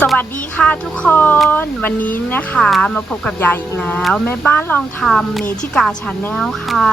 สวัสดีค่ะทุกคนวันนี้นะคะมาพบกับยายอีกแล้ว แม่บ้านลองทำเมธิกาชาแนลค่ะ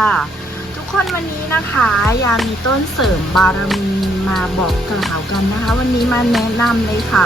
ทุกคนวันนี้นะคะยามีต้นเสริมบารมีมาบอกกล่าวกันนะคะ วันนี้มาแนะนำเลยค่ะ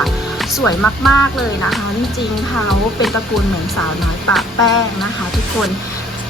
สวยมากๆเลยนะคะ จริงๆเขาเป็นตระกูลเหมือนสาวน้อยปะแป้งนะคะ ทุกคน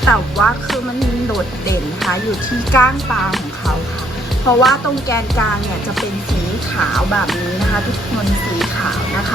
แต่ว่าคือมันโดดเด่นนะคะอยู่ที่ก้างตาของเขาค่ะ เพราะว่าตรงแกนกลางเนี่ยจะเป็นสีขาวแบบนี้นะคะ ทุกคนสีขาวนะคะ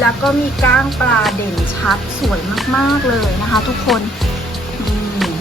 แล้วก็มีก้างปลาเด่นชัดสวยมากๆเลยนะคะ ทุกคน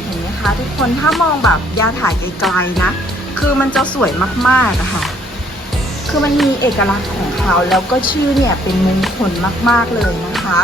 เห็นไหมคะทุกคนถ้ามองแบบยาถ่ายไกลๆนะ คือมันจะสวยมากๆอะค่ะ คือมันมีเอกลักษณ์ของเขาแล้วก็ชื่อเนี่ยเป็นมงคลมากๆเลยนะคะ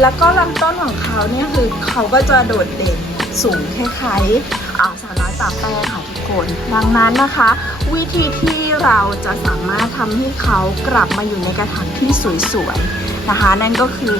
แล้วก็ลำต้นของเขาเนี่ยคือเขาก็จะโดดเด่นสูงคล้ายๆอ่าสาวน้อยปากแป้งค่ะทุกคน ดังนั้นนะคะ วิธีที่เราจะสามารถทำให้เขากลับมาอยู่ในกระถางที่สวยๆ นะคะ นั่นก็คือ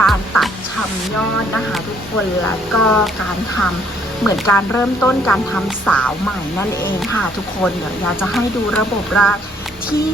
การตัดชำยอดนะคะ ทุกคนแล้วก็การทำเหมือนการเริ่มต้นการทำสาวใหม่นั่นเองค่ะ ทุกคนเดี๋ยวยาจะให้ดูระบบรากที่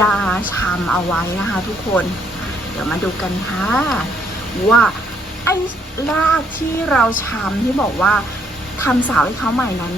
ยาชำเอาไว้นะคะ ทุกคน เดี๋ยวมาดูกันค่ะว่าไอ้รากที่เราชำที่บอกว่าทำสาวให้เขาใหม่นั้น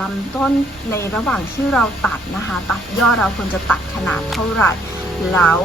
ลำต้นในระหว่างที่เราตัดนะคะ ตัดยอดเราควรจะตัดขนาดเท่าไหร่ แล้ว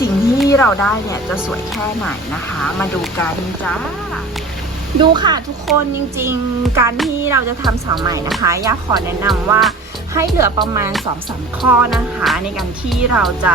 สิ่งที่เราได้เนี่ยจะสวยแค่ไหนนะคะ มาดูกันจ้า ดูค่ะทุกคนจริงๆ การที่เราจะทำสาวใหม่นะคะยาขอแนะนำว่าให้เหลือประมาณ2อสข้อนะคะ ในการที่เราจะ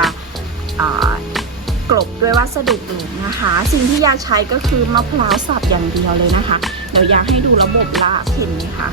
กลบด้วยวัสดุอื่นนะคะ สิ่งที่ยาใช้ก็คือมะพร้าวสับอย่างเดียวเลยนะคะ เดี๋ยวยาให้ดูระบบรากเห็นไหมคะ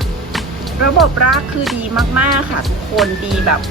ระบบรากคือดีมากๆค่ะ ทุกคนดีแบบ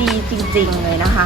ดีจริงๆเลยนะคะ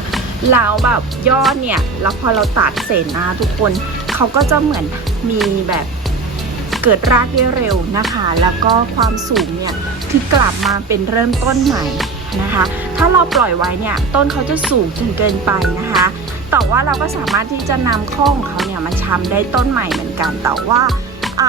แล้วแบบยอดเนี่ย แล้วพอเราตัดเสร็จนะทุกคนเขาก็จะเหมือนมีแบบเกิดรากได้เร็วนะคะ แล้วก็ความสูงเนี่ยคือกลับมาเป็นเริ่มต้นใหม่นะคะ ถ้าเราปล่อยไว้เนี่ยต้นเขาจะสูงจนเกินไปนะคะแต่ว่าเราก็สามารถที่จะนำข้อของเขาเนี่ยมาชำได้ต้นใหม่เหมือนกันแต่ว่า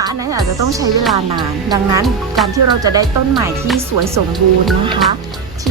อันนั้นอาจจะต้องใช้เวลานาน ดังนั้นการที่เราจะได้ต้นใหม่ที่สวยสมบูรณ์นะคะ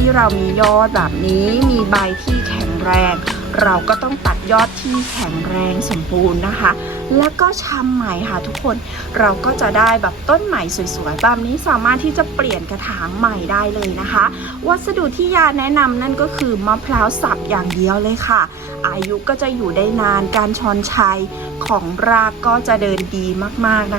ที่เรามียอดแบบนี้มีใบที่แข็งแรง เราก็ต้องตัดยอดที่แข็งแรงสมบูรณ์นะคะ แล้วก็ชำใหม่ค่ะทุกคนเราก็จะได้แบบต้นใหม่สวยๆแบบนี้สามารถที่จะเปลี่ยนกระถางใหม่ได้เลยนะคะ วัสดุที่ยาแนะนำนั่นก็คือมะพร้าวสับอย่างเดียวเลยค่ะ อายุก็จะอยู่ได้นานการชอนชัยของรากก็จะเดินดีมากๆน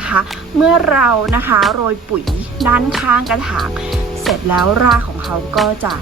ะคะ เมื่อเรานะคะโรยปุ๋ยด้านข้างกระถาง แล้วรากของเขาก็จะ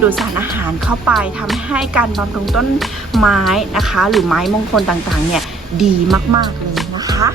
ดูดสารอาหารเข้าไปทำให้การบำรุงต้นไม้นะคะ หรือไม้มงคลต่างๆ เนี่ยดีมากๆเลยนะคะ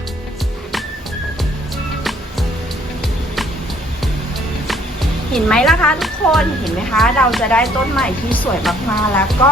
เห็นไหมล่ะคะทุกคนเห็นไหมคะ เราจะได้ต้นใหม่ที่สวยมากๆแล้วก็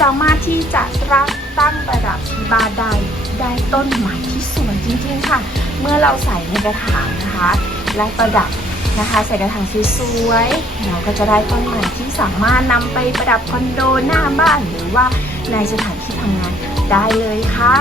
สามารถที่จะรับตั้งประดับที่บ้านได้ได้ต้นใหม่ที่สวยจริงๆค่ะ เมื่อเราใส่ในกระถางนะคะ และประดับ นะคะใส่กระถางสวยๆเราก็จะได้ต้นใหม่ที่สามารถนำไปประดับคอนโดหน้าบ้านหรือว่าในสถานที่ทำงานได้เลยค่ะ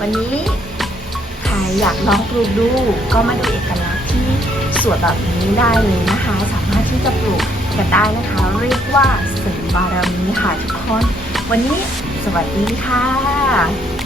วันนี้ใครอยากลองปลูกดูก็มาดูเอกลักษณ์ที่สวยแบบนี้ได้เลยนะคะ สามารถที่จะปลูกกันได้นะคะ เรียกว่าเสริมบารมีค่ะทุกคน วันนี้สวัสดีค่ะ